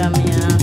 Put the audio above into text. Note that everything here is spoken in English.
aún